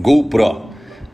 GoPro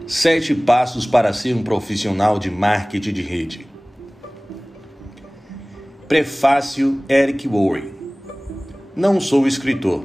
Sete passos para ser um profissional de marketing de rede. Prefácio Eric Worre Não sou escritor,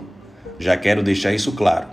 já quero deixar isso claro.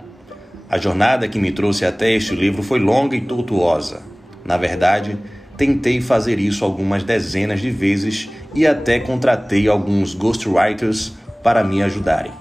A jornada que me trouxe até este livro foi longa e tortuosa. Na verdade, tentei fazer isso algumas dezenas de vezes e até contratei alguns ghostwriters para me ajudarem.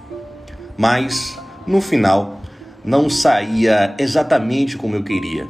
Mas, no final, não saía exatamente como eu queria.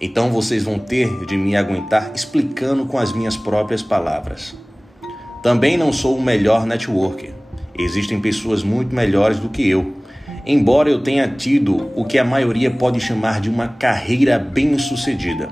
Então vocês vão ter de me aguentar explicando com as minhas próprias palavras. Também não sou o melhor networker. Existem pessoas muito melhores do que eu. Embora eu tenha tido o que a maioria pode chamar de uma carreira bem-sucedida.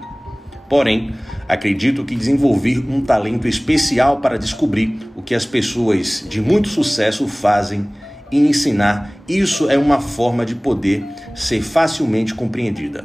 Porém, acredito que desenvolvi um talento especial para descobrir o que as pessoas de muito sucesso fazem e ensinar, isso é uma forma de poder ser facilmente compreendida.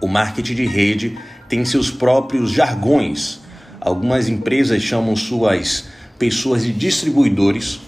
O marketing de rede tem seus próprios jargões. Algumas empresas chamam suas pessoas de distribuidores,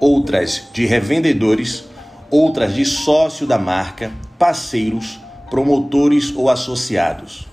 outras de revendedores, outras de sócio da marca, parceiros, promotores ou associados.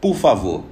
Por favor,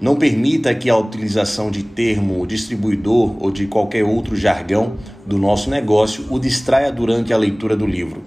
não permita que a utilização de termo distribuidor ou de qualquer outro jargão do nosso negócio o distraia durante a leitura do livro.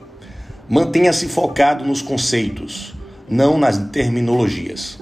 Mantenha-se focado nos conceitos, não nas terminologias.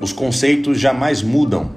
Os conceitos jamais mudam,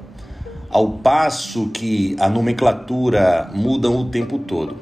ao passo que a nomenclatura muda o tempo todo.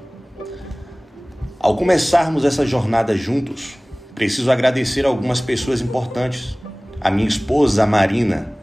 Ao começarmos essa jornada juntos, preciso agradecer algumas pessoas importantes. A minha esposa, Marina,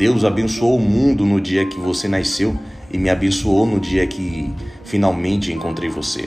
Deus abençoou o mundo no dia que você nasceu e me abençoou no dia que finalmente encontrei você.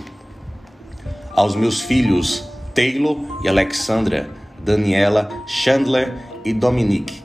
Aos meus filhos Taylor e Alexandra, Daniela, Chandler e Dominique.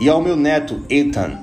E ao meu neto Ethan,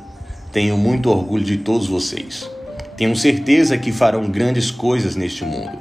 tenho muito orgulho de todos vocês. Tenho certeza que farão grandes coisas neste mundo.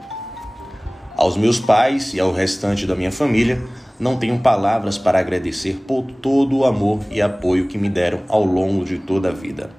Aos meus pais e ao restante da minha família, não tenho palavras para agradecer por todo o amor e apoio que me deram ao longo de toda a vida.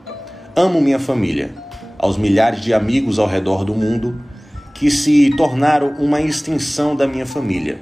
Amo minha família, aos milhares de amigos ao redor do mundo que se tornaram uma extensão da minha família.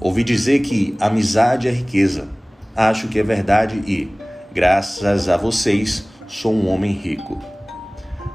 Ouvi dizer que amizade é riqueza. Acho que é verdade e, graças a vocês, sou um homem rico.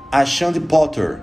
A Shandy Potter,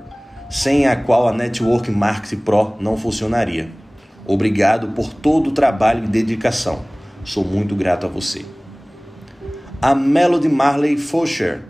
sem a qual a Network Marketing Pro não funcionaria. Obrigado por todo o trabalho e dedicação. Sou muito grato a você. A Melody Marley Fosher.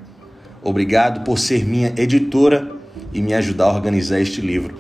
Obrigado por ser minha editora e me ajudar a organizar este livro.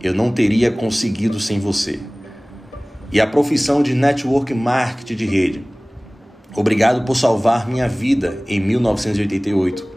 Eu não teria conseguido sem você. E a profissão de Network Marketing de Rede. Obrigado por salvar minha vida em 1988.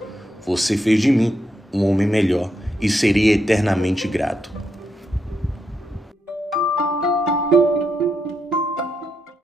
Você fez de mim um homem melhor e seria eternamente grato.